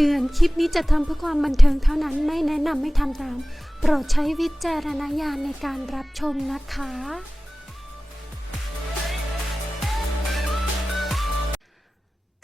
เตือน คลิปนี้จะทำเพื่อความบันเทิงเท่านั้น ไม่แนะนำไม่ทำตาม โปรดใช้วิจารณญาณในการรับชมนะคะ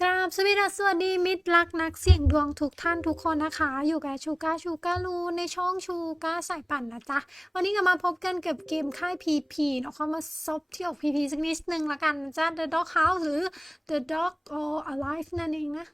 กราบสวัสดีสวัสดีมิตรรักนักเสี่ยงดวงทุกท่านทุกคนนะคะ อยู่กับชูก้าชูก้าลูในช่องชูก้าสายปั่นนะจ๊ะ วันนี้ก็มาพบกันกับเกมค่าย PP เนาะเข้ามาซบที่ออก PP สักนิดนึงละกันนะจ๊ะ The Dog House หรือ The Dog or Alive นั่นเองนะ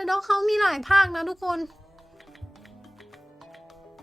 The Dog House มีหลายภาคนะทุกคน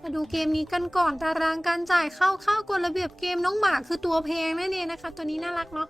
มาดูเกมนี้กันก่อนตารางการจ่ายเข้าเข้ากฎระเบียบเกมน้องหมาคือตัวเพลงนั่นเองนะคะ ตัวนี้น่ารักเนาะ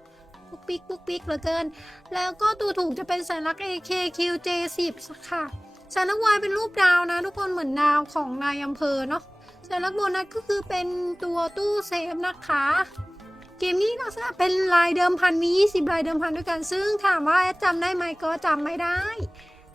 ปุ๊กปิ๊กปุ๊กปิ๊กเหลือเกิน แล้วก็ตัวถูกจะเป็นสัญลักษณ์ AKQJ10 ค่ะสัญลักษณ์ Y เป็นรูปดาวนะ ทุกคนเหมือนดาวของนายอำเภอเนาะสัญลักษณ์โบนัสก็คือเป็นตัวตู้เซฟนะคะ เกมนี้ลักษณะเป็นลายเดิมพันมี 20 ลายเดิมพันด้วยกัน ซึ่งถามว่าจำได้ไหมก็จำไม่ได้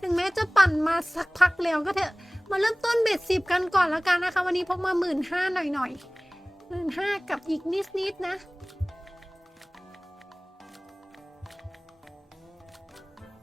ถึงแม้จะปั่นมาสักพักแล้วก็เถอะ มาเริ่มต้นเบ็ดสิบกันก่อนแล้วกันนะคะ วันนี้พกมาหมื่นห้าหน่อยหน่อยหมื่นห้ากับอีกนิดนิดๆนะ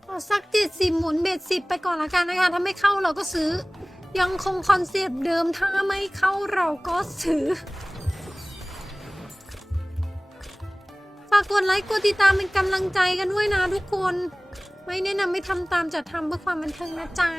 เอาสักเจ็ดสิบหมุนเบ็ดสิบไปก่อนและกันนะคะ ถ้าไม่เข้าเราก็ซื้อ ยังคงคอนเซปต์เดิมถ้าไม่เข้าเราก็ซื้อฝากกดไลค์กดติดตามเป็นกำลังใจกันด้วยนะทุกคน ไม่แนะนำไม่ทำตามจะทำเพื่อความบันเทิงนะจ๊ะ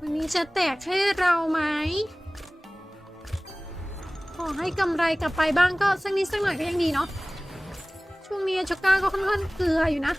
วันนี้จะแตกให้เราไหมขอให้กำไรกลับไปบ้างก็สักนิดสักหน่อยก็ยังดีเนาะช่วงนี้ช็อกก้าก็ค่อนข้างเกลืออยู่นะ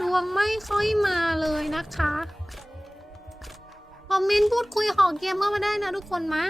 ดวงไม่ค่อยมาเลยนะคะ อมเมนต์พูดคุยขอเกมก็มาได้นะทุกคนมา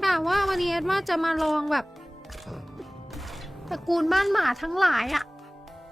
แต่ว่าวันนี้แอดว่าจะมาลองแบบตระกูลบ้านหมาทั้งหลายอะ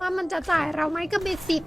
ว่ามันจะจ่ายเราไหมก็เบสิก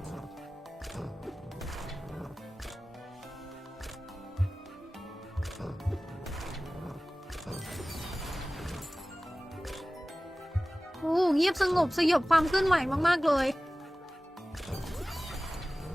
โอ้เงียบสงบสยบความเคลื่อนไหวมากๆเลย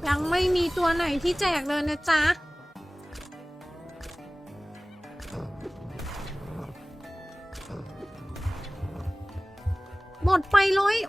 ยังไม่มีตัวไหนที่แจกเลยนะจ๊ะ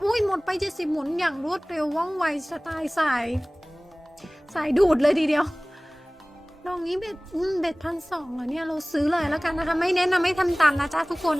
อุ้ยหมดไปเจ็ดสิบหมุนอย่างรวดเร็วว่องไวสไตล์สาย สายดูดเลยทีเดียวลองนี้เบ็ดเบ็ดพันสองเหรอเนี่ยเราซื้อเลยแล้วกันนะคะ ไม่แนะนำไม่ทำตามนะจ๊ะทุกคน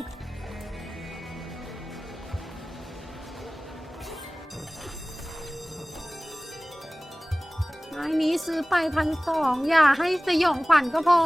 ไม้นี้ซื้อไปพันสองอย่าให้สยองขวัญก็พอ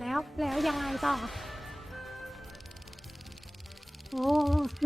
แล้วแล้วยังไงต่อ โอ้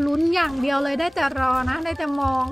ลุ้นอย่างเดียวเลยได้แต่รอนะได้แต่มอง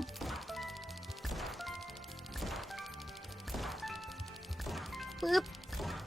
ปึ๊บ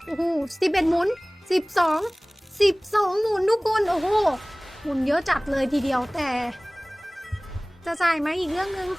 โอ้โหสิบเอ็ดหมุนสิบสองสิบสองหมุนทุกคนโอ้โหหมุนเยอะจัดเลยทีเดียวแต่ จะจ่ายไหมอีกเรื่องหนึ่ง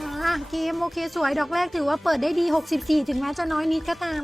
มาเกมโอเคสวยดอกแรกถือว่าเปิดได้ดี 64 ถึงแม้จะน้อยนิดก็ตาม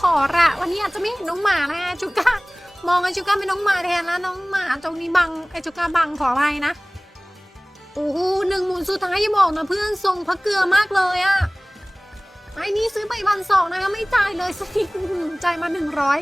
ขอละวันนี้อาจจะไม่เห็นน้องหมานะจูก้ามองไอจูก้าเป็นน้องหมาแทนแล้วน้องหมาตรงนี้บังไอจูก้าบังขออะไรนะโอ้โหหนึ่งหมุนสุดท้ายอย่าบอกนะเพื่อนทรงพระเกลือมากเลยอะไอ้นี่ซื้อไปพันสองนะคะไม่จ่ายเลยสักทีจ่ายมาหนึ่งร้อย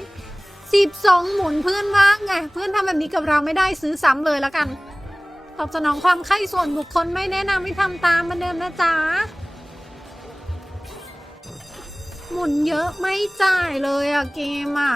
สิบสองหมุนเพื่อนว่าไงเพื่อนทำแบบนี้กับเราไม่ได้ซื้อซ้ำเลยแล้วกัน ตอบสนองความใคร่ส่วนบุคคลไม่แนะนำไม่ทำตามมือนเดิมนะจ๊ะ หมุนเยอะไม่จ่ายเลยอะเกมอะ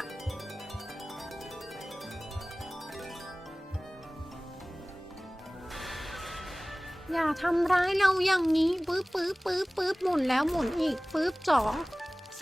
อย่าทำร้ายเราอย่างนี้ปื๊บปื๊บปื๊บปื๊บหมุนแล้วหมุนอีกปื๊บสอง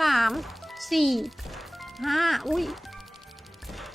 สามสี่ห้าอุ้ย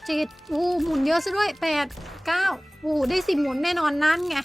เจ็ดอู้หมุนเยอะซะด้วยแปดเก้าอู้ได้สิบหมุนแน่นอนนั่นไง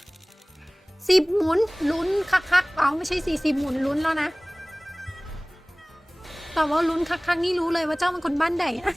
สิบหมุนลุ้นคักๆเอาไม่ใช่สี่สิบหมุนลุ้นแล้วนะ แต่ว่าลุ้นคักๆนี่รู้เลยว่าเจ้าเป็นคนบ้านใดนะ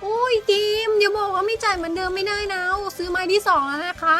โอ้ยเกมอย่าบอกว่าไม่จ่ายเหมือนเดิมไม่ได้นะซื้อไม้ที่สองแล้วนะคะ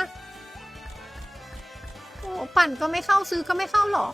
โอ้ปั่นก็ไม่เข้าซื้อก็ไม่เข้าหรอก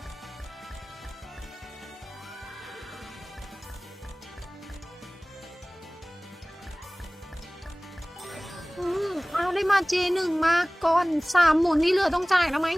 อืมเอาได้มาเจหนึ่งมาก่อนสามหมุนนี่เหลือต้องจ่ายแล้วไหม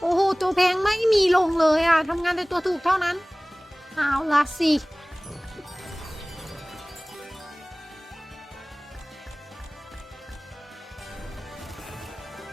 โอ้โห ตัวแพงไม่มีลงเลยอะทำงานแต่ตัวถูกเท่านั้น เอาละสิ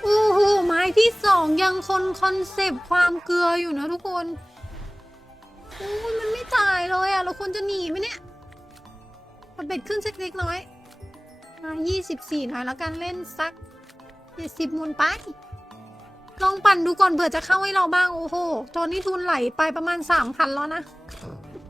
โอ้โหไม้ที่สองยังคนคอนเซปต์ความเกลืออยู่นะทุกคนโอ้ยมันไม่จ่ายเลยอะเราควรจะหนีไหมเนี่ยมันเบ็ดขึ้นสักเล็กน้อย มายี่สิบสี่หน่อยแล้วกันเล่นสักเจ็ดสิบมูลไป ลองปั่นดูก่อนเผื่อจะเข้าให้เราบ้างโอ้โหตอนนี้ทุนไหลไปประมาณสามพันแล้วนะ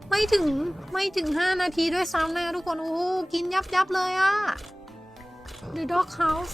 ไม่ถึงไม่ถึงห้านาทีด้วยซ้ำนะทุกคนโอ้โหกินยับยับเลยอะ The Dog House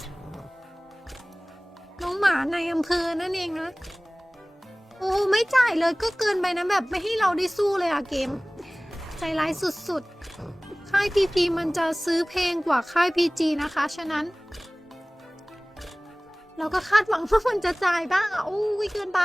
น้องหมาในอำเภอนั่นเองนะ โอ้โหไม่จ่ายเลยก็เกินไปนะแบบไม่ให้เราได้สู้เลยอะเกม ใจร้ายสุดๆ ค่าย PP มันจะซื้อเพลงกว่าค่าย PG นะคะ ฉะนั้น เราก็คาดหวังว่ามันจะจ่ายบ้างอะโอ้ยเกินไป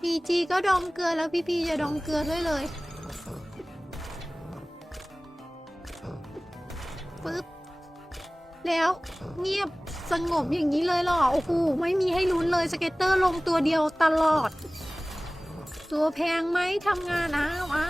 PG ก็ดองเกลือแล้ว PP จะดองเกลือด้วยเลยปึ๊บแล้วเงียบสงบอย่างนี้เลยหรอโอ้โหไม่มีให้ลุ้นเลยสเก็ตเตอร์ลงตัวเดียวตลอด ตัวแพงไหมทำงานอ้าวอ้า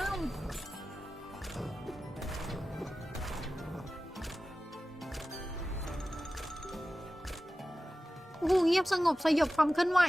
โอ้โหเงียบสงบสยบความเคลื่อนไหว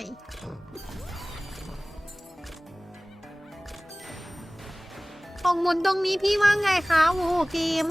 ของหมุนตรงนี้พี่ว่าไงคะ โอ้โหเกม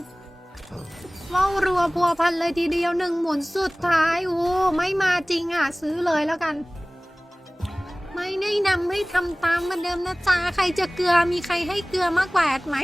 ว่าวรัวพัวพันเลยทีเดียวหนึ่งหมุนสุดท้าย โอ้ไม่มาจริงอะ ซื้อเลยแล้วกัน ไม่ได้นำให้ทำตามมือนเดิมนะจ๊ะ ใครจะเกลือมีใครให้เกลือมากกว่าดไหม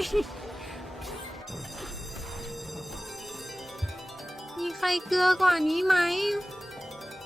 มีใครเกลือกว่านี้ไหม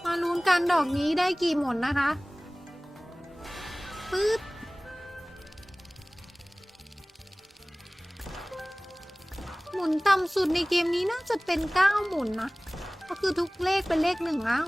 มาลุ้นกันดอกนี้ได้กี่หมุนนะคะปึ๊บหมุนต่ำสุดในเกมนี้น่าจะเป็น 9 หมุนนะ ก็คือทุกเลขเป็นเลขหนึ่งแล้ว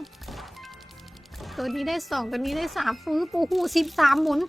ตัวนี้ได้ 2 ตัวนี้ได้ 3 ฟื้ปูหู13 หมุน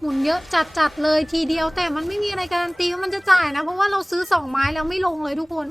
หมุนเยอะจัดๆเลยทีเดียวแต่มันไม่มีอะไรการันตีว่ามันจะจ่ายนะ เพราะว่าเราซื้อ 2 ไม้แล้วไม่ลงเลยทุกคน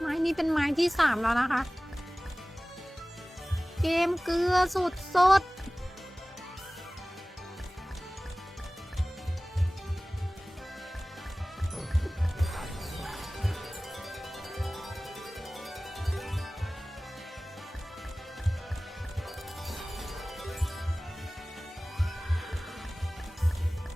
ไม้นี้เป็นไม้ที่ 3 แล้วนะคะ เกมเกลือสุดสด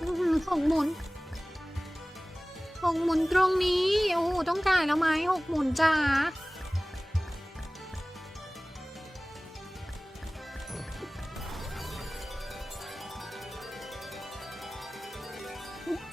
อื้อหือหกหมุนหกหมุนตรงนี้ โอ้โห ต้องจ่ายแล้วไหมหกหมุนจ้า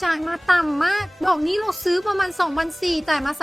จ่ายมาต่ำมาก ดอกนี้เราซื้อประมาณ2 0 0 4จ่ายมา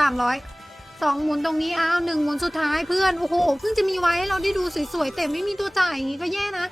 300สองหมุนตรงนี้อ้าวหนึ่งหมุนสุดท้ายเพื่อน โอ้โห เพิ่งจะมีไว้ให้เราได้ดูสวยๆ แต่ไม่มีตัวจ่ายอย่างนี้ก็แย่นะ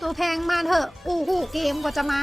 ตัวแพงมาเถอะ โอ้โห เกมกว่าจะมา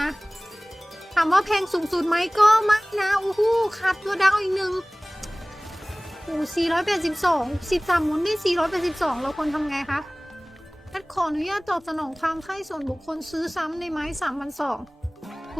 ถามว่าแพงสูงสุดไหมก็ไม่นะโอ้โหขาดตัวดาวอีกหนึ่งโอ้482 13หมุนได้ 482 เราควรทำไงคะแอดขออนุญาตตอบสนองความใคร่ส่วนบุคคลซื้อซ้ำในไม้3,200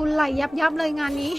คุณไหลยับยับเลยงานนี้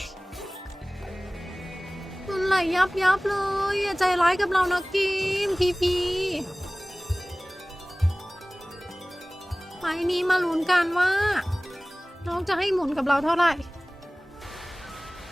คุณไหลยับยับเลยใจร้ายกับเรานะกิมพีพีไม้นี้มาลุ้นกันว่า น้องจะให้หมุนกับเราเท่าไหร่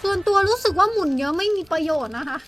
ส่วนตัวรู้สึกว่าหมุนเยอะไม่มีประโยชน์นะคะ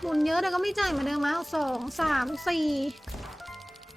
หมุนเยอะแต่ก็ไม่จ่ายเหมือนเดิมแล้วสองสามสี่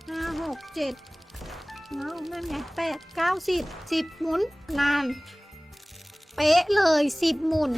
ห้าหกเจ็ด เอานั่นไงแปดเก้าสิบสิบหมุนนานเป๊ะเลยสิบหมุน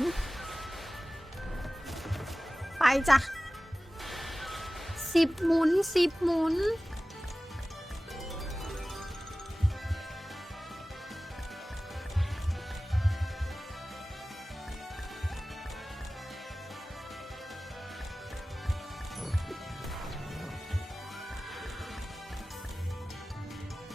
ไปจ้ะสิบหมุนสิบหมุน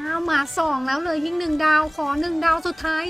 อ้าวมาสองแล้วเลยยิ่งหนึ่งดาวขอหนึ่งดาวสุดท้าย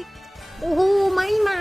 โอ้โหไม่มา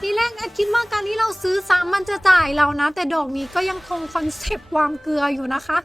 ทีแรกแอดคิดว่าการที่เราซื้อซ้ำมันจะจ่ายเรานะ แต่ดอกนี้ก็ยังคงคอนเซปต์ความเกลืออยู่นะคะ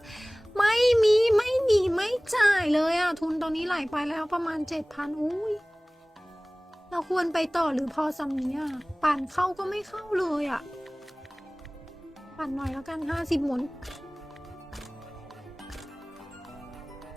ไม่มีไม่มีไม่จ่ายเลยอะทุนตอนนี้ไหลไปแล้วประมาณเจ็ดพันอุ้ยเราควรไปต่อหรือพอสำนี้อะปั่นเข้าก็ไม่เข้าเลยอะปั่นหน่อยแล้วกันห้าสิบหมุน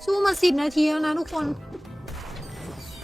สู้มาสิบนาทีแล้วนะทุกคน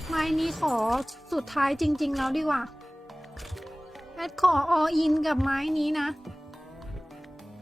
ไม้นี้ขอสุดท้ายจริง ๆ แล้วดีกว่าแอดขอออินกับไม้นี้นะ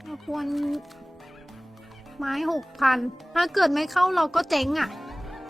เราควร ไม้หกพันถ้าเกิดไม่เข้าเราก็เจ๊งอะ่ะ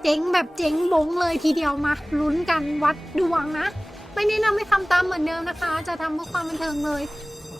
เจ๊งแบบเจ๊งบงเลยทีเดียวมาลุ้นกันวัดดวงนะ ไม่แนะนำให้ทำตามเหมือนเดิมนะคะ จะทำเพื่อความบันเทิงเลย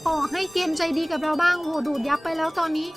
ขอให้เกมใจดีกับเราบ้างโอ้โหดูดยับไปแล้วตอนนี้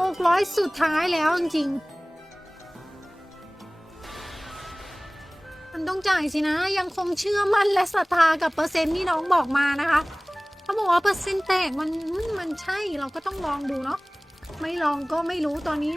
หกร้อยสุดท้ายแล้วจริงๆ มันต้องจ่ายสินะ ยังคงเชื่อมั่นและศรัทธากับเปอร์เซ็นต์ที่น้องบอกมานะคะเขาบอกว่าเปอร์เซ็นต์แตกมันมันใช่เราก็ต้องลองดูเนาะไม่ลองก็ไม่รู้ตอนนี้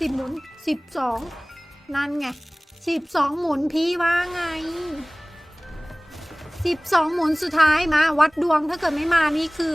สิบหมุนสิบสองนั่นไงสิบสองหมุนพี่ว่าไงสิบสองหมุนสุดท้ายมาวัดดวงถ้าเกิดไม่มานี่คือ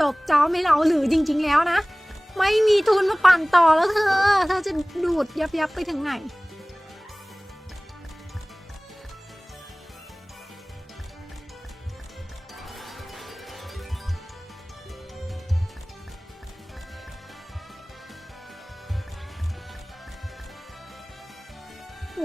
จบเจ้าไม่เราหรือจริง ๆ แล้วนะ ไม่มีทุนมาปั่นต่อแล้วเธอเธอจะดูดยับยับไปถึงไหน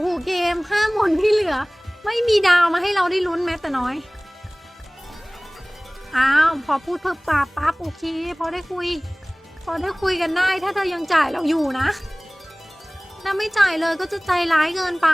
อ้โหเกมห้าหมนที่เหลือ ไม่มีดาวมาให้เราได้ลุ้นแม้แต่น้อย อ้าว พอพูดเพิ่มปาปั๊บโอเค พอได้คุย พอได้คุยกันได้ ถ้าเธอยังจ่ายเราอยู่นะถ้าไม่จ่ายเลยก็จะใจร้ายเกินไป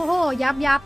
โอ้โห ยับยับ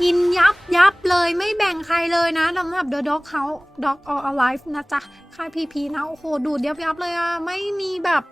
กินยับยับเลยไม่แบ่งใครเลยนะสำหรับ The Dog House Dog All Alive นะจ๊ะ ค่ายพีพีนะ โอ้โห ดูดยับยับเลยอะไม่มีแบบ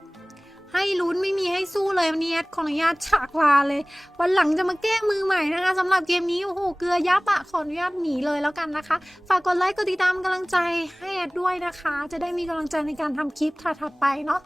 ให้ลุ้นไม่มีให้สู้เลยวันนี้แอดขออนุญาตฉากลาเลย วันหลังจะมาแก้มือใหม่นะคะสำหรับเกมนี้ โอ้โห เกลือยับอะขออนุญาตหนีเลยแล้วกันนะคะ ฝากกดไลค์กดติดตามกำลังใจให้แอดด้วยนะคะ จะได้มีกำลังใจในการทำคลิปถัดๆไปเนาะ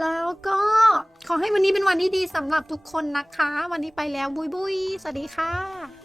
แล้วก็ขอให้วันนี้เป็นวันที่ดีสำหรับทุกคนนะคะ วันนี้ไปแล้วบุยบุยสวัสดีค่ะ